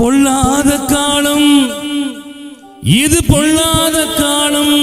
பொல்லாத காலம். இது பொல்லாத காலம்.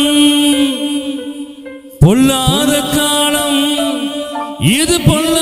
பொல்லாத காலம். இது பொல்லாத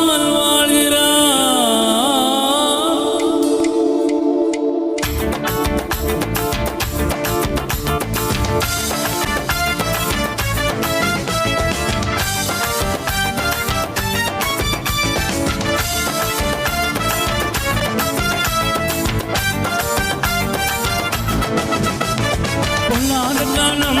பொல்லாத காலம்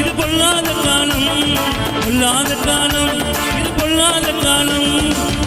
இது பொல்லாத காலம் பொல்லாத காலம் இது பொல்லாத காலம்.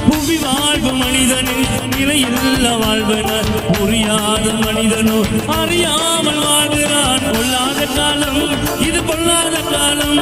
புவி வாழ்வு மனிதனின் நிலையில்ல வாழ்வனர் புரியாத மனிதனோ அறியாமல் வாழ்கிறான். பொல்லாத காலம் இது பொல்லாத காலம்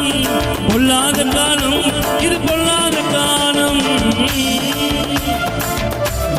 பொல்லாத காலம் இது பொல்லாத காலம்.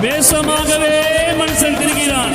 வேஷமாகவே மனுஷன் திரிகிறான்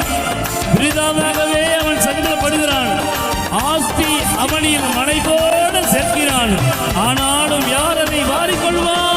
விரிதாமாகவே அவன் சங்கடப்படுகிறான் ஆனாலும் யார் அதை வாரிக்கொள்வார்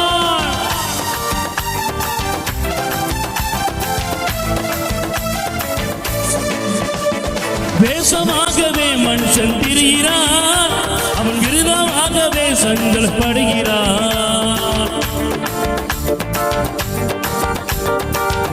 வேஷமாகவே மனுஷன் திரிகிறான் அவன் விருதமாகவே சங்கடப்படுகிறான்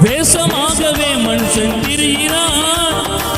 வேஷமாகவே மனுஷன் திரிகிறான்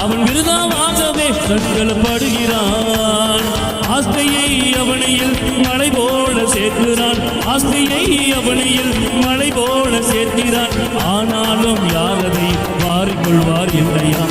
அவன் விருதமாகவே சங்கல் படுகிறான். ஆஸ்தையை அவனையில் மலை போல சேர்க்கிறான். ஆஸ்தியை அவனையில் மலை போல சேர்க்கிறான். ஆனாலும் யாரதை வாரிக்கொள்வார் இல்லையா?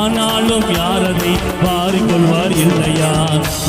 ஆனாலும் யாரதை வாரிக்கொள்வார் இல்லையா?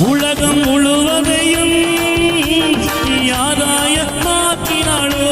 உலகம் முழுவதையும் யாதாயமாக்கினாளோ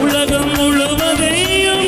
உலகம் முழுவதையும்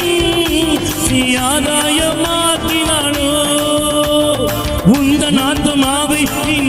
நீ ஆதாயமாக்கினானோ உந்த நாத்துமாவை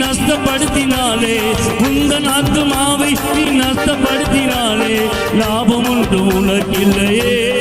நஷ்டப்படுத்தினாலே உந்த நாத்துமாவை நீ நஷ்டப்படுத்தினாலே லாபம் ஒன்று உனக்கில்லையே.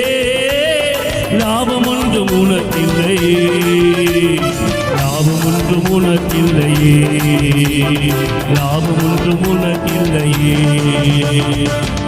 லாபம் ஒன்று உனக்கில்லையே. லாபம் ஒன்று உனக்கில்லையே. லாபம் ஒன்று உனக்கில்லையே.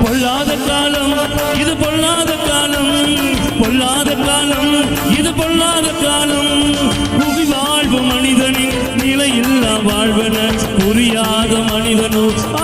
பொல்லாத காலம் இது பொல்லாத காலம். பொல்லாத காலம் இது பொல்லாத காலம்.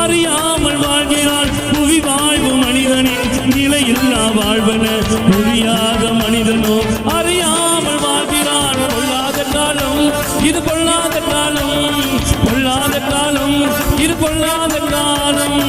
அறியாமல் வாழ்கிறான் புவி வாழ்வு மனிதனின் நிலையில்லா வாழ்வன. புரியாத மனிதனோ அறியாமல் வாழ்கிறான் பொல்லாத காலம் இது பொல்லாத காலம். பொல்லாத காலம் இது பொல்லாத காலம்.